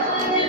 Yeah.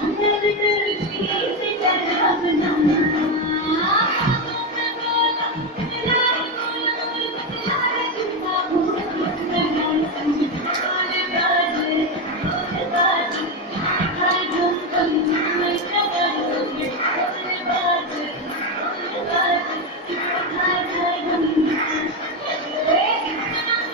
I'm.